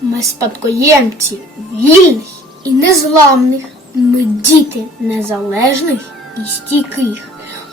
Ми спадкоємці вільних і незламних. Ми діти незалежних і стійких.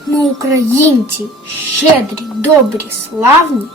Ми українці, щедрі, добрі, славні,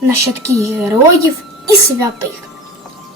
нащадки героїв і святих.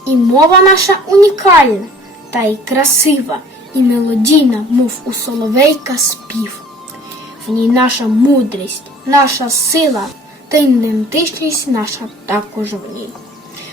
І мова наша унікальна, та й красива, і мелодійна, мов у соловейка спів. В ній наша мудрість, наша сила та й наша також в ній.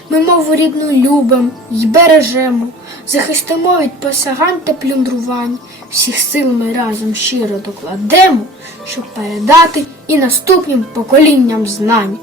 Ми мову рідну любимо й бережемо, захистимо від посягань та плюндрувань. Всіх сил ми разом щиро докладемо, щоб передати і наступним поколінням знань.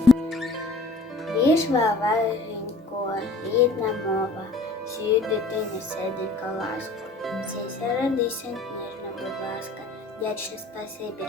Вірш Ваваренько, рідна мова, всій дитині серденька ласку. Цей родися ніжно, будь ласка, вдячне спасибі,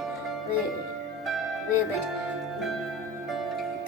ви, вибач.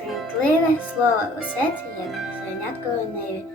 Тремтливе слово у серці, як зернятко у небі.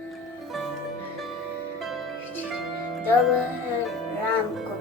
Доброго ранку,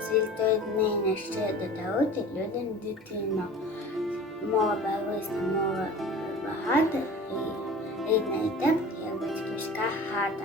світлої днині ще додавати людям дитину. Мова висна, мова багата, і рідна і темна, як батьківська хата.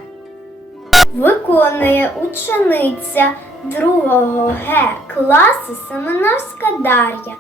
Виконує учениця другого Г класу Семеновська Дар'я.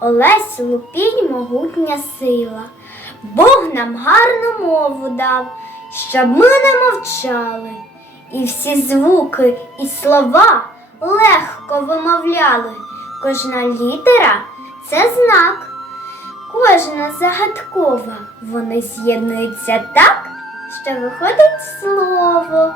Олесь Лупінь могутня сила. Бог нам гарну мову дав, щоб ми не мовчали. І всі звуки і слова легко вимовляли. Кожна літера це знак, кожна загадкова. Вони з'єднуються так, що виходить слово.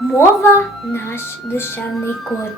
Мова наш душевний код,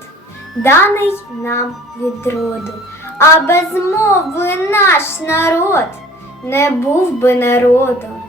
даний нам від роду, а без мови наш народ не був би народом.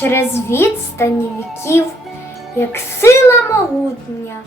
Через відстані віків, як сила могутня,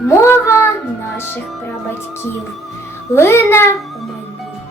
мова наших прабатьків лине у майбутнє.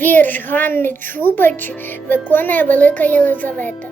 Вірш Ганни Чубач виконує Велика Єлизавета.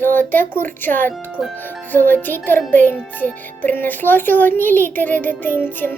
Золоте курчатко в золотій торбинці принесло сьогодні літери дитинці,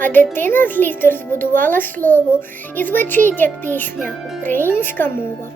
а дитина з літер збудувала слово і звучить як пісня українська мова.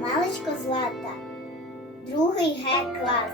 Малечко Злата, другий Г клас,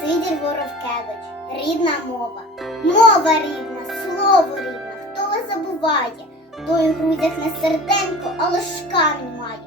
Сидір Воровкевич, рідна мова, мова рідна, слово рідне, хто вас забуває, той у грудях не серденько, а ложка немає.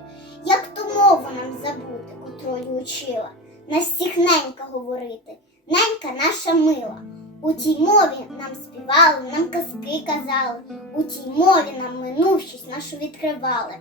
Як ту мову нам забути, котрою учила, нас ненька говорити, ненька наша мила. У тій мові нам співали, нам казки казали, у тій мові нам минувшість нашу відкривали.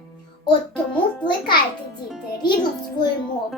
От тому плекайте, діти, рідну свою мову.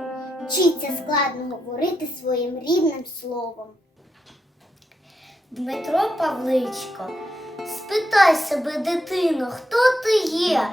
Вчіться складно говорити своїм рідним словом. Дмитро Павличко, спитай себе, дитино, хто ти є?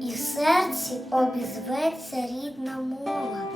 І в серці обізветься рідна мова,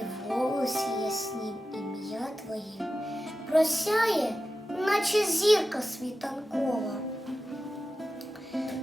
і в голосі яснім ім'я твоє просяє, наче зірка світанкова.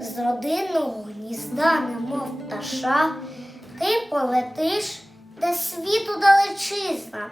З родинного гнізда, немов пташа, ти полетиш, де світу далечизна,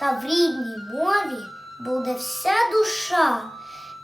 та в рідній мові буде вся душа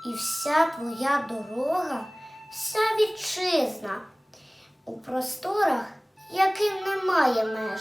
і вся твоя дорога, вся вітчизна. У просторах, яким немає меж.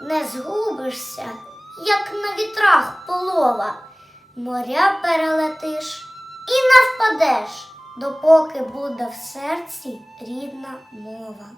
Не згубишся, як на вітрах полова, моря перелетиш і не впадеш, допоки буде в серці рідна мова.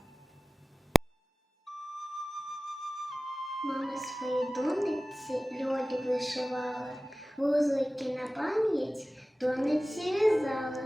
Мама своїй донечці льолі вишивала, вузлики на пам'ять донеці в'язала.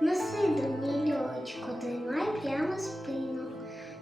Носи до ній льолечку, тримай прямо спину,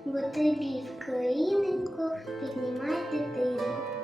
бо тобі в країненьку піднімай дитину.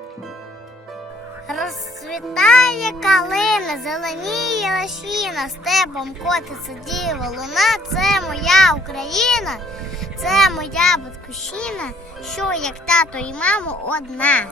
Розцвітає калина, зеленіє лощина, степом котиться діва луна. Це моя Україна, це моя батьківщина, що як тато і мамо одна.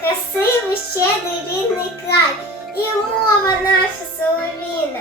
Красивий щедрий рідний край і мова наша соловіна.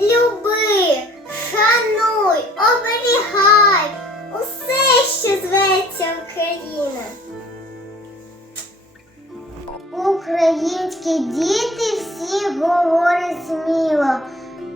Люби, шануй, оберігай усе, що зветься Україна. Українські діти всі говорять сміло.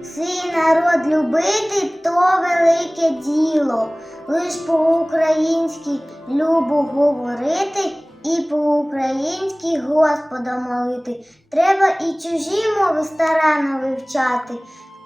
Свій народ любити то велике діло. Лиш по-українськи любо говорити і по-українськи Господа молити. Треба і чужі мови старанно вивчати,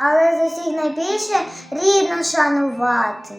але з усіх найбільше рідно шанувати.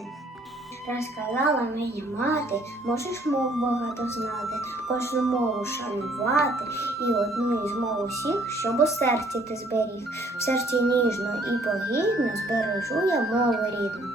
Розказала мені мати, можеш мов багато знати, кожну мову шанувати, і одну із мов усіх, щоб у серці ти зберіг. В серці ніжно і погідно збережу я мову рідну.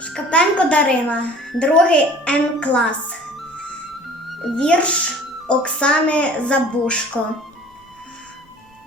Шкапенко Дарина, другий Н клас. Вірш Оксани Забушко.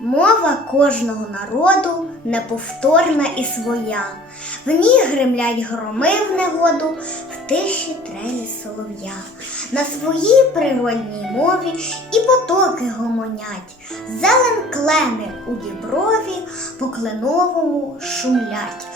Мова кожного народу неповторна і своя. В ній гримлять громи в негоду, в тиші трелі солов'я. На своїй природній мові і потоки гомонять. Зелен клени у діброві по кленовому шумлять.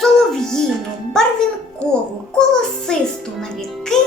Солов'їну, барвінкову, колосисту навіки,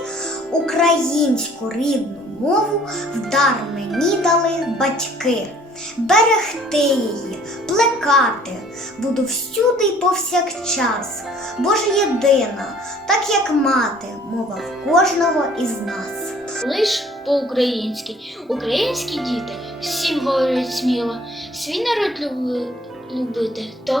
українську рідну мову вдар мені дали батьки. Берегти її, плекати буду всюди й повсякчас, бо єдина, так як мати, мова в кожного із нас. Лиш по-українськи. Українські діти всім говорять сміло. Свій народ люби- любити то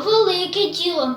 велике діло.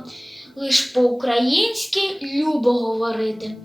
Лиш по-українськи любо говорити.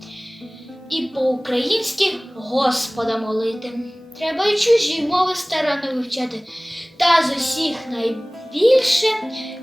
І по-українськи Господа молити. Треба й чужі мови старанно вивчати, та з усіх найбільше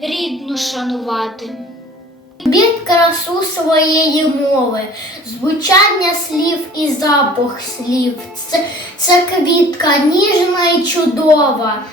рідну шанувати. Любіть красу своєї мови, звучання слів і запах слів. Це, це квітка ніжна і чудова,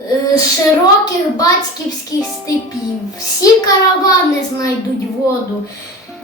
е, з широких батьківських степів. Всі каравани знайдуть воду,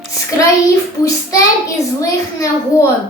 з країв пустель і злих негод.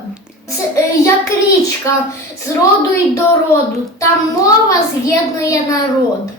Е, як річка з роду й до роду, там мова з'єднує народ.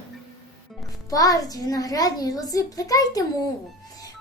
Парць, виноградні лози, плекайте мову.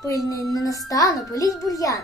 Пильний не настану, політь бур'ян.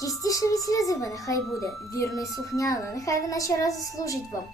Чистіше від сльози ви нехай буде, вірно й слухняно, нехай вона щоразу служить вам,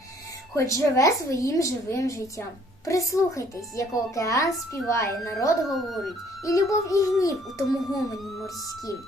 хоч живе своїм живим життям. Прислухайтесь, як океан співає, народ говорить, і любов, і гнів у тому гомоні морськім.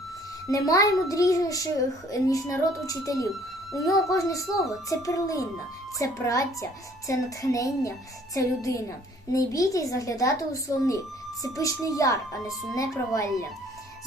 Немає мудріших, ніж народ учителів. У нього кожне слово це перлинна, це праця, це натхнення, це людина. Не бійтесь заглядати у словник. Це пишний яр, а не сумне провалля.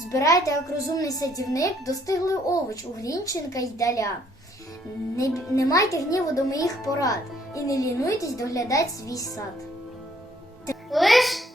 Збирайте, як розумний садівник, достиглий овоч у Глінченка й даля. Не, не майте гніву до моїх порад і не лінуйтесь доглядати свій сад.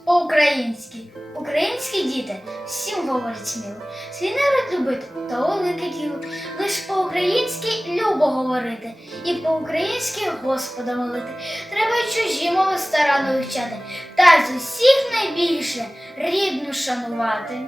По-українськи. Українські діти всім говорять сміло. Свій народ любити то велике діло. Лиш по-українськи любо говорити, і по-українськи Господа молити. Треба й чужі мови старанно вивчати, та з усіх найбільше рідну шанувати.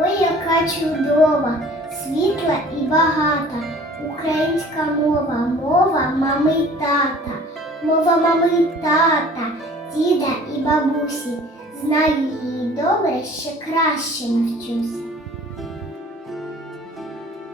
Ой, яка чудова, світла і багата. Українська мова, мова мами й тата, мова мами й тата, діда і бабусі. Знаю її добре, ще краще навчуся.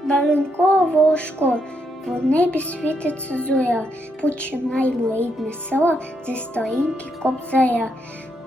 Барвінково волошко, в небі світиться зоря, починай рідне село зі сторінки кобзаря.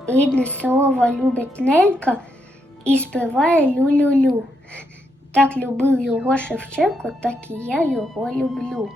Рідне село любить ненька і співає лю-лю-лю. Так любив його Шевченко, так і я його люблю.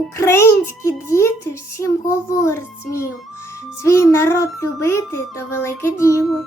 Українські діти всім говорять сміло, свій народ любити то велике діло.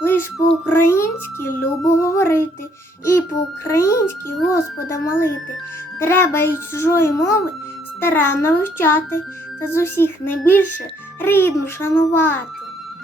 Лиш по-українськи любо говорити, і по-українськи Господа молити. Треба із чужої мови старанно вивчати, та з усіх найбільше рідну шанувати.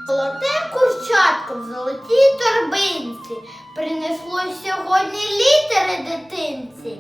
Золоте курчатко в золотій торбинці принесло сьогодні літери дитинці.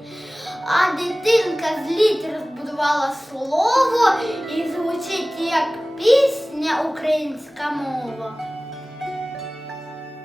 А дитинка з літер збудувала слово і звучить як пісня українська мова.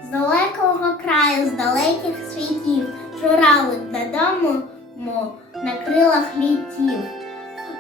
З далекого краю, з далеких світів, журавлик додому, мов на крилах літів.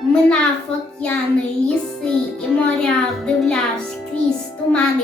Минав океани, ліси і моря, вдивлявся крізь тумани,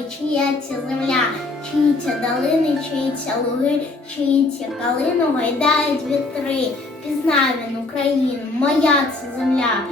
ця земля, чиї ця долини, чиї ця луги, чиї ця калину гайдають вітри. Пізнав він Україну, моя це земля.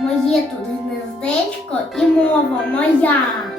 моє тут гнездечко і мова моя.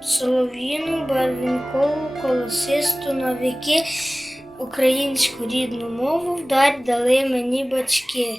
Солов'їну, барвінкову, колосисту на віки, українську рідну мову вдар дали мені батьки.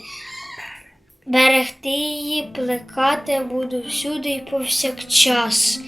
Берегти її, плекати буду всюди і повсякчас,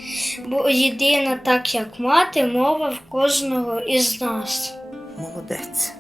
бо єдина, так як мати, мова в кожного із нас. Молодець.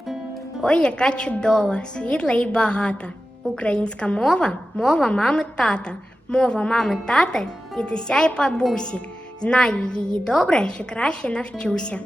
Ой, яка чудова, світла і багата. Українська мова мова мами тата, мова мами тата, дідуся і бабусі. Знаю її добре, що краще навчуся.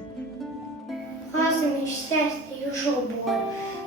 Із щастя жобою,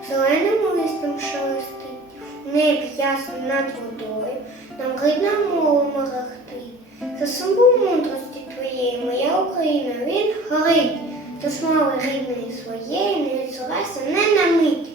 зеленим листом шелестить, в небі ясно над водою, нам рідна мова мерехтить. За сумбу мудрості твоєї, моя Україна, він горить, до слави рідної своєї не відсувайся не на мить.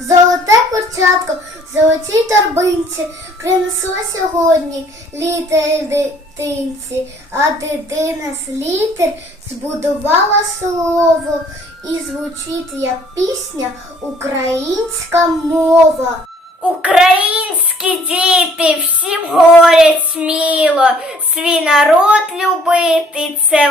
Золоте курчатко в золотій торбинці принесло сьогодні літери дитинці, а дитина з літер збудувала слово і звучить як пісня українська мова. Українські діти всім говорять сміло, свій народ любити це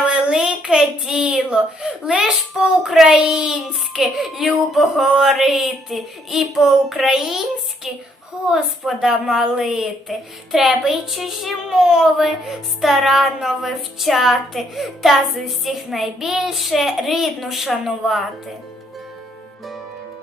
велике діло. Лиш по-українськи любо говорити, і по-українськи Господа молити. Треба й чужі мови старанно вивчати, та з усіх найбільше рідну шанувати.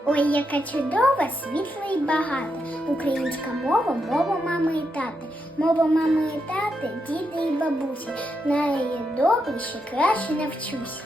Ой, яка чудова, світла і багата. Українська мова, мова мами і тати. Мова мами і тати, діди і бабусі. На її добре ще краще навчуся.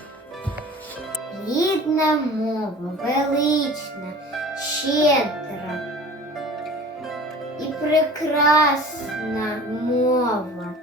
Рідна мова, велична, щедра і прекрасна мова,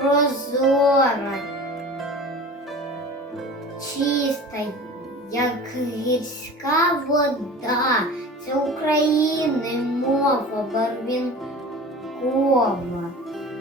прозора, чиста, як гірська вода. Це України мова барвінкова,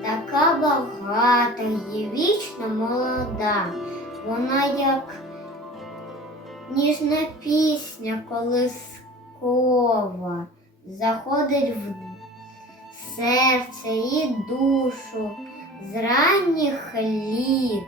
така багата і вічно молода. Вона як ніжна пісня колискова, заходить в серце і душу з ранніх літ.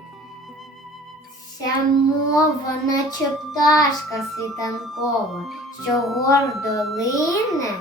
Ця мова, наче пташка світанкова, що гордо лине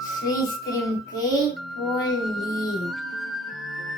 свій стрімкий політ.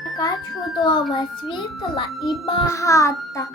Така чудова, світла і багата.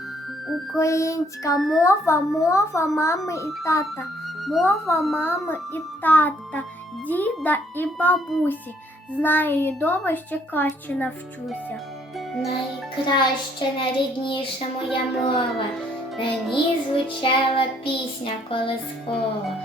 Українська мова, мова мами і тата, мова мами і тата, діда і бабусі. Знаю її добре, ще краще навчуся. Найкраща, найрідніша моя мова, на ній звучала пісня колискова.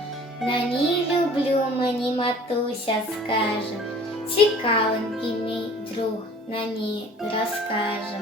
На ній люблю мені матуся скаже. Цікавенький мій друг на ній розкаже.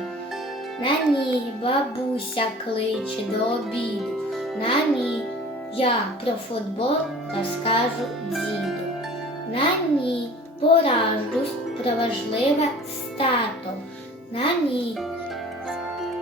На ній бабуся кличе до обіду. На ній я про футбол розкажу діду. На ній поражусь про важливе стато. На ній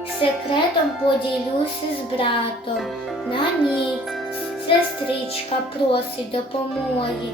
секретом поділюся з братом. На ній сестричка просить допомоги.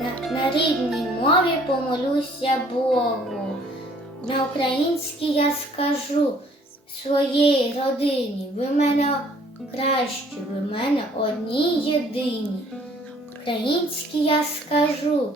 На, на рідній мові помолюся Богу. На українській я скажу своїй родині. Ви мене кращі, ви мене одні єдині. Українській я скажу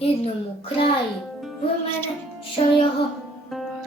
рідному краю. Ви мене, що його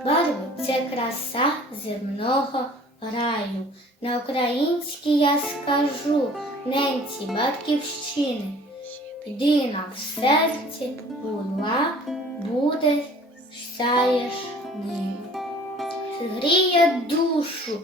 барви це краса земного раю. На українській я скажу ненці батьківщини. Єдина в серці була, буде, сяєш ним. Гріє душу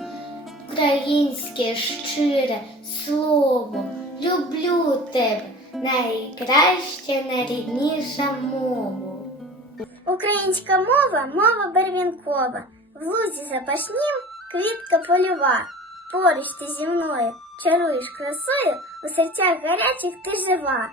українське щире слово. Люблю тебе, найкраща, найрідніша мова. Українська мова мова барвінкова. В лузі запашнім квітка польова. Поруч ти зі мною чаруєш красою, у серцях гарячих ти жива.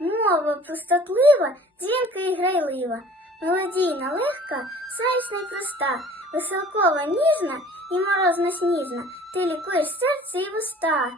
Мова пустотлива, дзвінка і грайлива, мелодійна, легка, сонячна й проста, веселкова, ніжна і морозно сніжна. Ти лікуєш серце і вуста.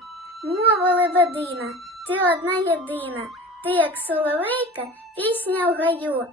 Мова лебедина, ти одна єдина, ти як соловейка, пісня в гаю.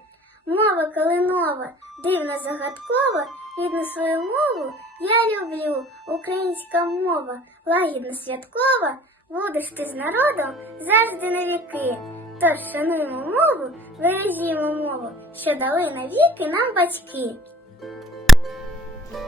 Мова калинова, дивна загадкова, рідну свою мову я люблю. Українська мова, лагідно святкова, будеш ти з народом завжди на віки. Тож шануємо мову, бережімо мову, що дали навіки нам батьки.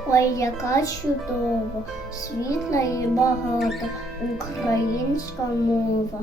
Ой, яка чудова, світла і багата українська мова.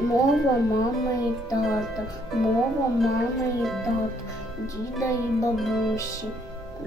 Мова мами і тата, мова мами і тата, діда і бабусі.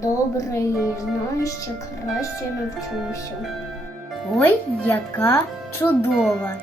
Добре її знаю, ще краще навчуся. Ой, яка чудова,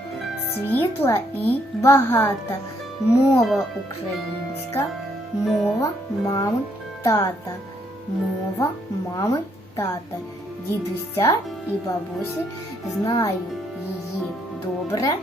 світла і багата. Мова українська, мова мами тата, мова мами тата, дідуся і бабусі знаю її добре,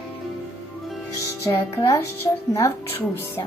ще краще навчуся.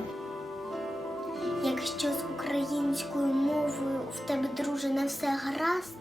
Якщо з українською мовою в тебе, друже, не все гаразд,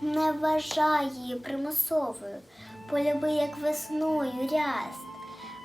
не вважай її примусовою, полюби, як весною ряст.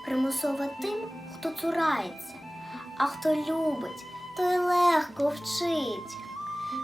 Примусова тим, хто цурається, а хто любить, той легко вчить.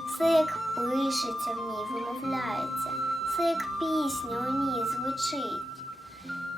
Все, як пишеться в ній, вимовляється, все, як пісня у ній звучить.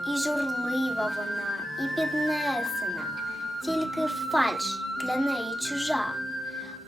І журлива вона, і піднесена, тільки фальш для неї чужа.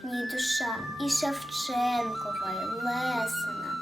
В ній душа і Шевченкова, і Лесина,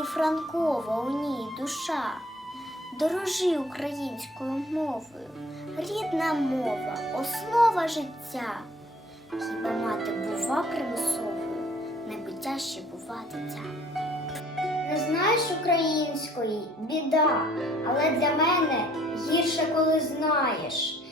і Франкова у ній душа. Дорожи українською мовою, рідна мова, основа життя. Хіба мати бува примусовою, не ще бува дитя. Не знаєш української біда, але для мене гірше, коли знаєш.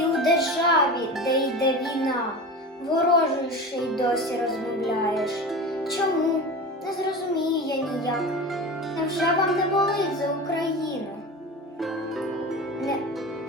І у державі, де йде війна, ворожою ще й досі розмовляєш. Чому? Не зрозумію я ніяк. Невже вам не болить за Україну? Не...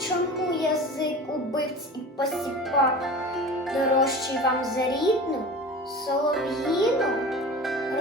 Чому язик убивць і посіпак дорожчий вам за рідну, солов'їну?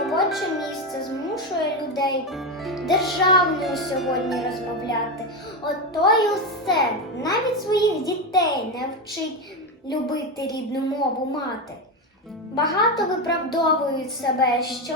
Робоче місце змушує людей державною сьогодні розмовляти. Ото й усе, навіть своїх дітей не вчить любити рідну мову мати. Багато виправдовують себе, що,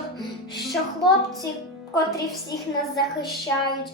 що хлопці, котрі всіх нас захищають,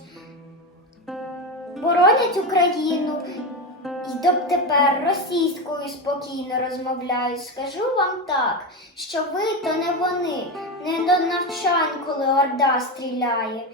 боронять Україну і дотепер російською спокійно розмовляють. Скажу вам так, що ви то не вони, не до навчань, коли орда стріляє.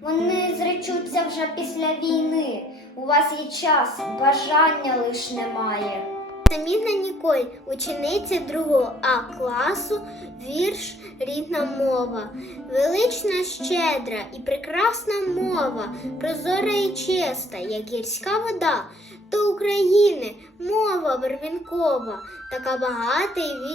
Вони зречуться вже після війни. У вас є час, бажання лиш немає. Самітна Ніколь, учениця 2 А класу, вірш Рідна мова. Велична, щедра і прекрасна мова, прозора і чиста, як гірська вода, то України мова барвінкова, така багата і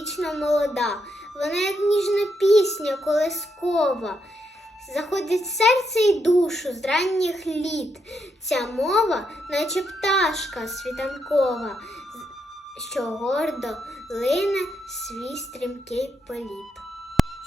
вічно молода. Вона, як ніжна пісня колискова, заходить серце і душу з ранніх літ. Ця мова, наче пташка світанкова, що гордо лине свій стрімкий політ.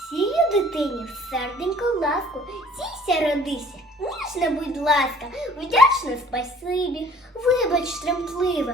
Сію дитині в серденьку ласку, сійся родися, ніжна, будь ласка, вдячна спасибі, вибач тремтливе,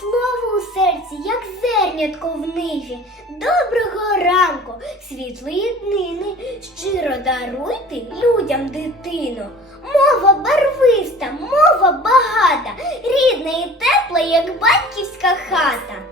слово у серці, як зернятко в ниві. Доброго ранку, світлої днини, щиро даруйте людям дитину. Мова барвиста, мова багата, рідна і тепла, як батьківська хата.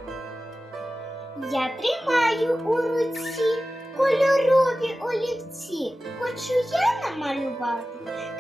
Я тримаю у руці кольорові олівці. Хочу я намалювати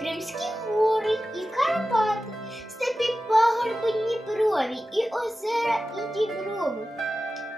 Кримські гори і Карпати, степі пагорби Дніпрові, і озера, і діброви,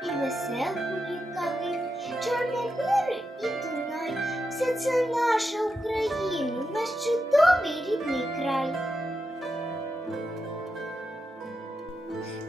і веселку калини, Чорне море і Дунай. Все це наша Україна, наш чудовий рідний край.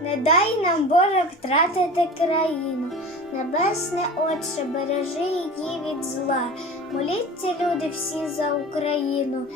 Не дай нам Боже втратити країну. Небесне Отче, бережи її від зла. Моліться, люди, всі за Україну,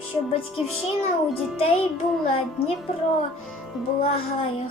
щоб батьківщина у дітей була Дніпро, благає,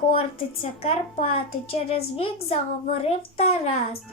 Хортиця, Карпати. Через вік заговорив Тарас.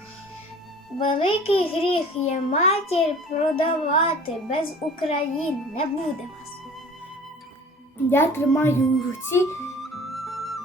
Великий гріх є матір продавати, без України не буде вас. Я тримаю у руці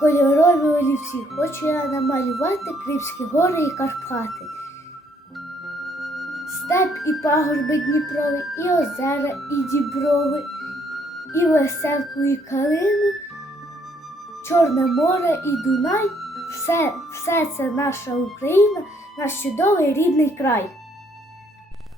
кольорові олівці. Хочу я намалювати Кримські гори і Карпати. Степ і пагорби Дніпрові, і озера, і діброви, і веселку, і калину, Чорне море і Дунай. Все, все це наша Україна, наш чудовий рідний край.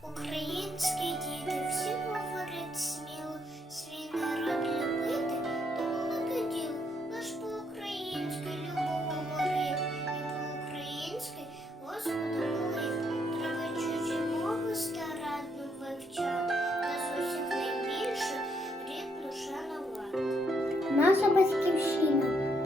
Українські діти всі говорять сміло, свій народ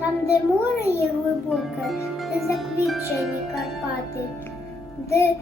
там, де море є глибоке, де заквітчені Карпати, де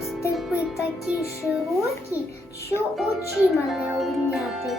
степи такі широкі, що очима не обняти.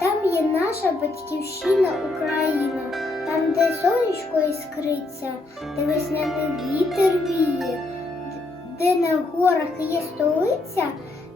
Там є наша батьківщина Україна, там, де сонечко іскриться, де весняний вітер віє, де на горах є столиця,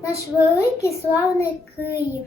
наш великий славний Київ.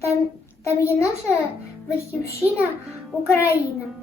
Там, там є наша батьківщина Україна.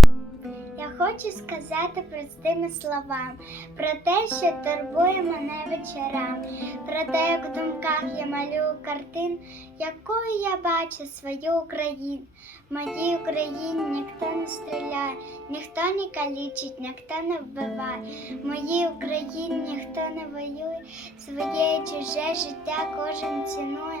Я хочу сказати простими словами про те, що турбує мене вечорам, про те, як в думках я малюю картин, якою я бачу свою Україну. Моїй Україні ніхто не стріляє, ніхто не калічить, ніхто не вбиває. Моїй Україні ніхто не воює, своє і чуже життя кожен цінує.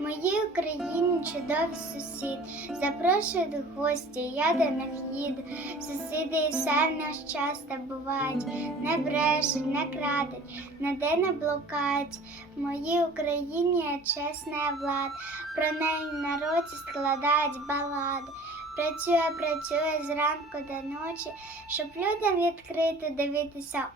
Моїй Україні чудові сусід, запрошують в гості, я до них їду. Сусіди і в нас часто бувають, не брешуть, не крадуть, ніде не блукають. Моїй Україні чесна влада, про неї в народі складають балади. Працює, працює зранку до ночі, щоб людям відкрити дивитися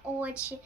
очі.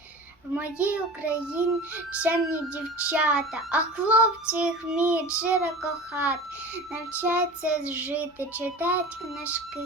В моїй Україні чемні дівчата, а хлопці їх вміють щиро кохати, навчаються жити, читають книжки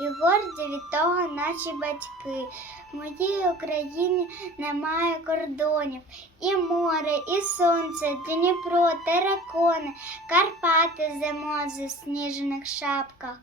і горді від того наші батьки. В моїй Україні немає кордонів, і море, і сонце, Дніпро, теракони, Карпати зимою в засніжених шапках.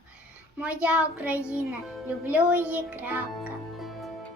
Моя Україна, люблю її крапка.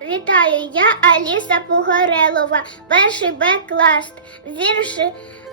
Вітаю, я Аліса Погорелова, перший Б клас. Вірші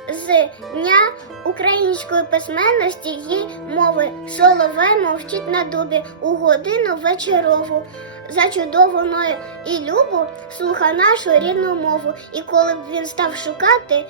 з Дня української письменності і мови. Соловей мовчить на дубі у годину вечорову. Зачудованою і любу слуха нашу рідну мову. І коли б він став шукати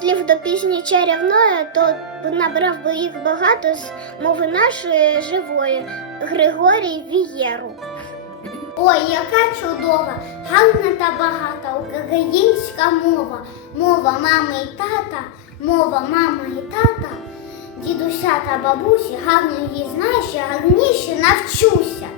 слів до пісні чарівної, то б набрав би їх багато з мови нашої живої Григорій Вієру. Ой, яка чудова, гарна та багата українська мова, мова мами і тата, мова мами і тата, дідуся та бабусі, гарно її знаю, ще гарніше навчуся.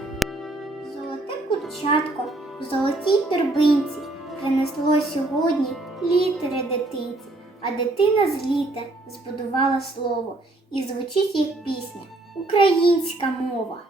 Золоте курчатко в золотій торбинці принесло сьогодні літери дитинці, а дитина з літер збудувала слово, і звучить їх пісня Українська мова.